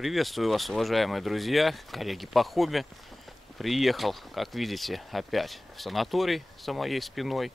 Приветствую вас, уважаемые друзья, коллеги по хобби. Приехал, как видите, опять в санаторий за моей спиной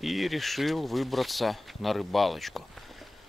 и решил выбраться на рыбалочку.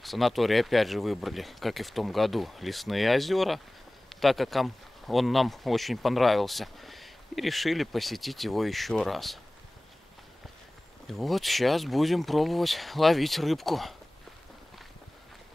Санаторий опять же выбрали, как и в том году, лесные озера, так как он нам очень понравился. И решили посетить его еще раз. И вот сейчас будем пробовать ловить рыбку.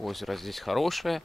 Озеро здесь хорошее,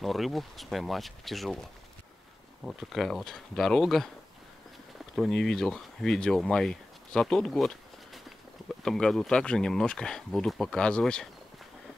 но рыбу поймать тяжело. Вот такая вот дорога. Кто не видел видео мои за тот год, в этом году также немножко буду показывать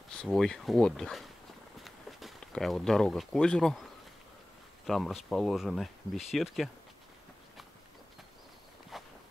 свой отдых. Такая вот дорога к озеру. Там расположены беседки.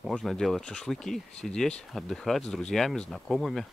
Можно делать шашлыки, сидеть, отдыхать с друзьями, знакомыми.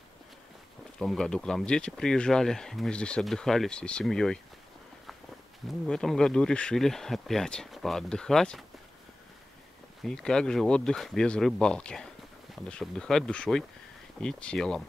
В том году к нам дети приезжали, мы здесь отдыхали всей семьей. Ну, в этом году решили опять поотдыхать. И как же отдых без рыбалки? Надо же отдыхать душой и телом.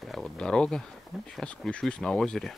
Такая вот дорога. Ну, сейчас включусь на озере.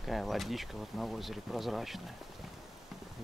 Такая водичка вот на озере прозрачная.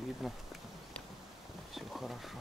Видно. Все хорошо.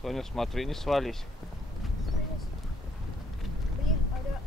Соня, смотри, не свались. Блин, а ре-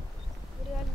реально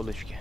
Лодочки.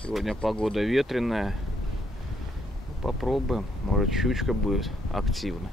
Сегодня погода ветреная. Попробуем. Может щучка будет активна.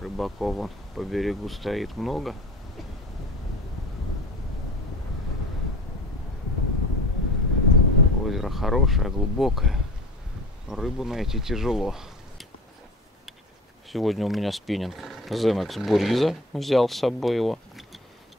Рыбаков вон по берегу стоит много. Озеро хорошее, глубокое. Рыбу найти тяжело. Сегодня у меня спиннинг Zemex Буриза. Взял с собой его.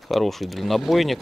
Хороший длиннобойник.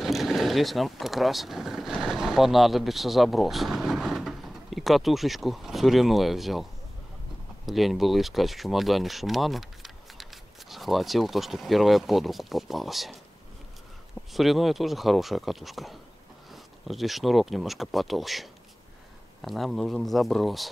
Здесь нам как раз понадобится заброс. И катушечку Суриное взял. Лень было искать в чемодане Шиману. Схватил то, что первое под руку попалось. Суриное тоже хорошая катушка. Но здесь шнурок немножко потолще. А нам нужен заброс.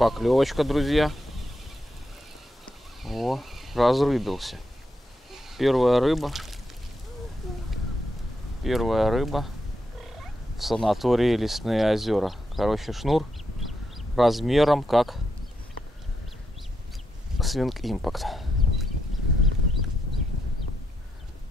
Поклевочка, друзья. О, разрыбился. Первая рыба. Первая рыба в санатории Лесные озера. Короче, шнур размером как Свинг Импакт.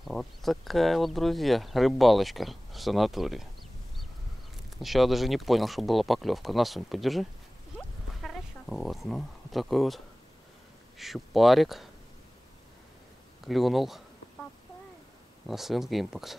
Вот такая вот, друзья, рыбалочка в санатории. Сначала даже не понял, что была поклевка. На, Сонь, подержи. Вот, ну, вот такой вот щупарик клюнул на Свинг Импакт.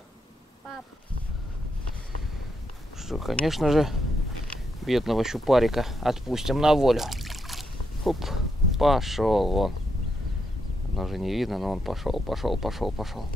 Что, конечно же, бедного щупарика отпустим на волю. Хоп, пошел вон. Оно же не видно, но он пошел, пошел, пошел, пошел.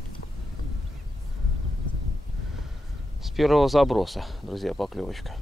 С первого заброса, друзья, поклевочка.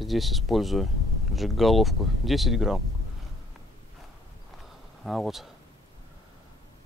Здесь использую джиг-головку 10 грамм. А вот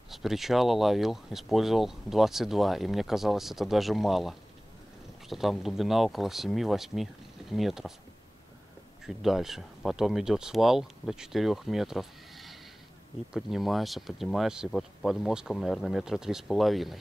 с причала ловил, использовал 22. И мне казалось, это даже мало. Что там глубина около 7-8 метров. Чуть дальше. Потом идет свал до 4 метров. И поднимается, поднимается. И под, под мозгом, наверное, метра три с половиной.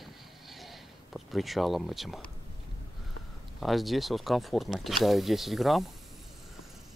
Под причалом этим. А здесь вот комфортно кидаю 10 грамм.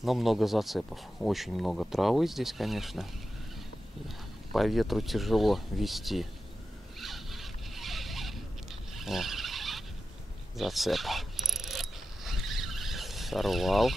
Но много зацепов. Очень много травы здесь, конечно. По ветру тяжело вести. О, зацеп. Сорвал.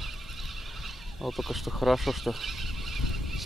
Вот только что хорошо, что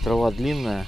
трава длинная.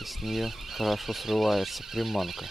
И с нее хорошо срывается приманка.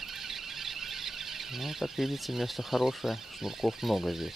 Ну, как видите, место хорошее. Шнурков много здесь.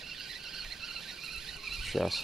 Сейчас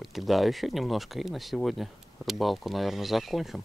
покидаю еще немножко и на сегодня рыбалку, наверное, закончим.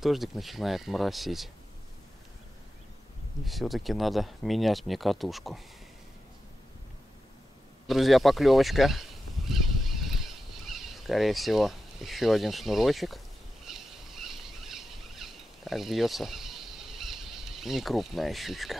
Дождик начинает моросить. И все-таки надо менять мне катушку. Друзья, поклевочка. Скорее всего, еще один шнурочек. Так бьется не крупная щучка.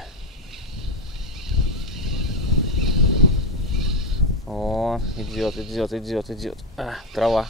О, идет, идет, идет, идет. А, трава.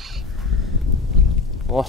О,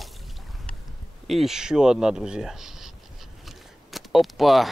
и еще одна, друзья. Опа.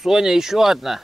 Соня, еще одна.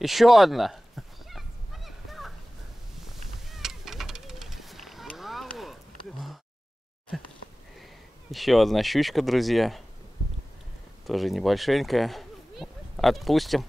Еще одна. Еще одна щучка, друзья. Тоже небольшенькая. Отпустим.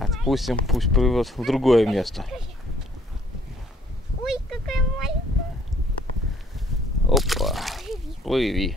Отпустим, пусть плывет в другое место. Ой, какая маленькая. Опа. Плыви.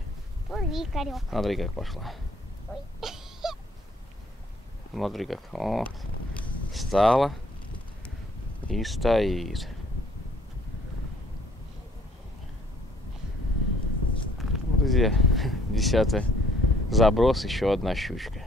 Лови, корек. Смотри, как пошла. Ой. Смотри, как. О, встала и стоит. Друзья, десятый заброс, еще одна щучка.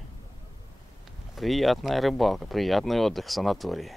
Приятная рыбалка, приятный отдых в санатории.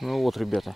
Ну вот, ребята,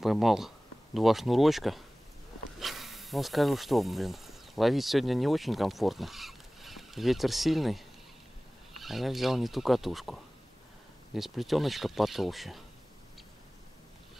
поймал два шнурочка. Ну, скажу что, блин, ловить сегодня не очень комфортно. Ветер сильный, а я взял не ту катушку. Здесь плетеночка потолще.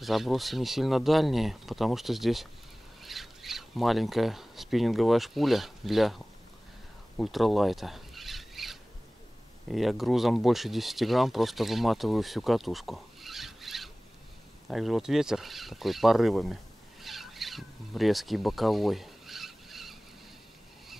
Забросы не сильно дальние, потому что здесь маленькая спиннинговая шпуля для ультралайта. И я грузом больше 10 грамм просто выматываю всю катушку. Также вот ветер такой порывами. Резкий боковой.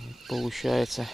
И получается,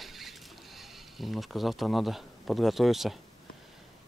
немножко завтра надо подготовиться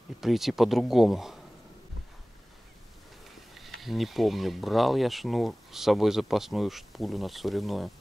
и прийти по-другому. Не помню, брал я шнур с собой запасную шпулю на суряную.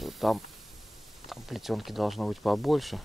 Вот Там, там плетенки должно быть побольше.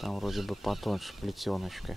Там вроде бы потоньше плетеночка.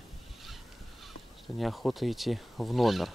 Просто неохота идти в номер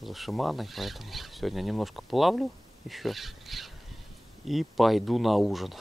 за Шиманой, поэтому сегодня немножко половлю еще и пойду на ужин.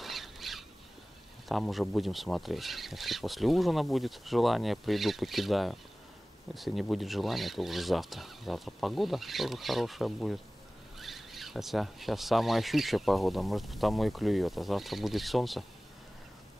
Там уже будем смотреть. Если после ужина будет желание, приду, покидаю. Если не будет желания, то уже завтра. Завтра погода тоже хорошая будет. Хотя сейчас самая щучья погода, может потому и клюет. А завтра будет солнце.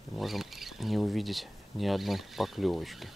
Можем не увидеть ни одной поклевочки.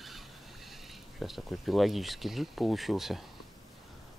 Сейчас такой пелагический джик получился.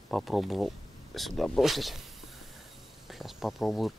Попробовал сюда бросить. Сейчас попробую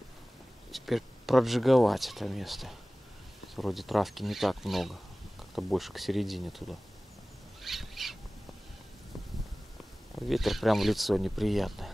теперь проджиговать это место. Вроде травки не так много. Как-то больше к середине туда. Ветер прям в лицо неприятно.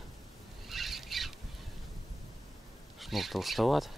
Шнур толстоват.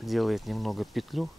Делает немного петлю.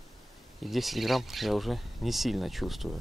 И 10 грамм я уже не сильно чувствую.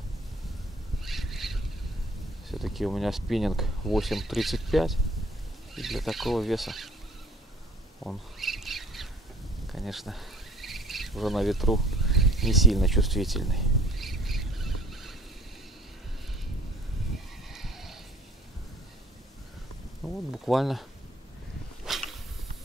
Все-таки у меня спиннинг 8.35. И для такого веса он, конечно, уже на ветру не сильно чувствительный. Ну вот буквально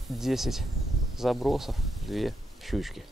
10 забросов, две щучки,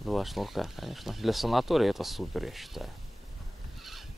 два шнурка, конечно. Для санатория это супер, я считаю.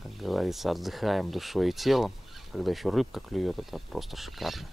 Как говорится, отдыхаем душой и телом. Когда еще рыбка клюет, это просто шикарно.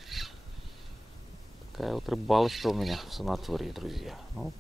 Такая вот рыбалочка у меня в санатории, друзья. Ну,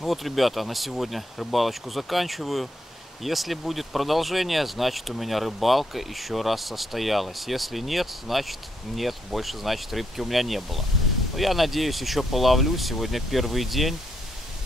ну вот, ребята, на сегодня рыбалочку заканчиваю. Если будет продолжение, значит у меня рыбалка еще раз состоялась. Если нет, значит нет, больше значит рыбки у меня не было. Но я надеюсь еще половлю, сегодня первый день.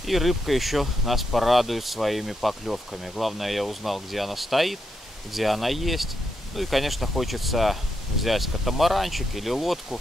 И рыбка еще нас порадует своими поклевками. Главное, я узнал, где она стоит, где она есть. Ну и, конечно, хочется взять катамаранчик или лодку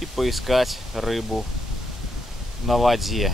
и поискать рыбу на воде.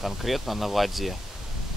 Конкретно на воде.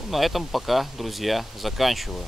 Ну, на этом пока, друзья, заканчиваю.